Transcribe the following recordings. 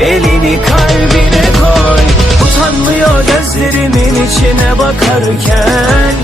Elini kalbine koy. Utanmıyor gözlerimin içine bakarken.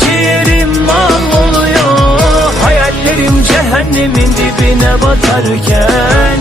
Ciğerim mahvoluyor. Hayallerim cehennemin dibine batarken.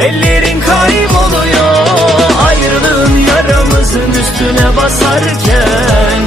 Ellerin kayboluyor. Ayrılığın yaramızın üstüne basarken.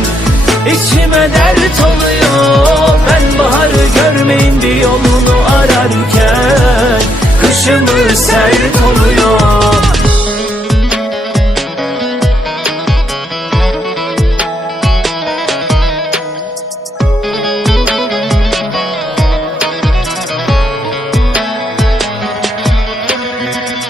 İçime dert oluyor. Ben baharı görmeyin bir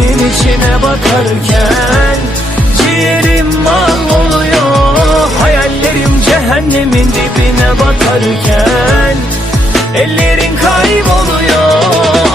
içine bakarken Ciğerim mahvoluyor Hayallerim cehennemin dibine batarken Ellerin kayboluyor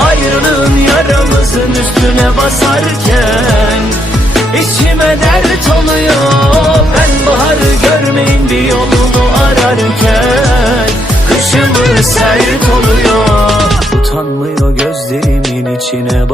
Ayrılığın yaramızın üstüne basarken İçime dert oluyor. Ben baharı görmeyin bir yolunu ararken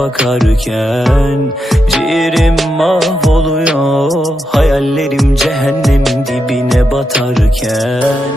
bakarken Ciğerim mahvoluyor Hayallerim cehennemin dibine batarken.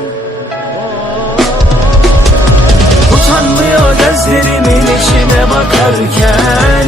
Utanmıyor gözlerimin içine bakarken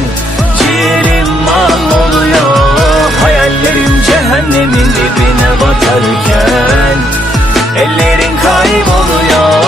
Ciğerim mahvoluyor Hayallerim cehennemin dibine batarken. Ellerin kayboluyor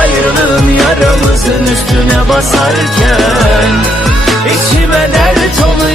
Ayrılığın yaramızın üstüne basarken İçime dert oluyor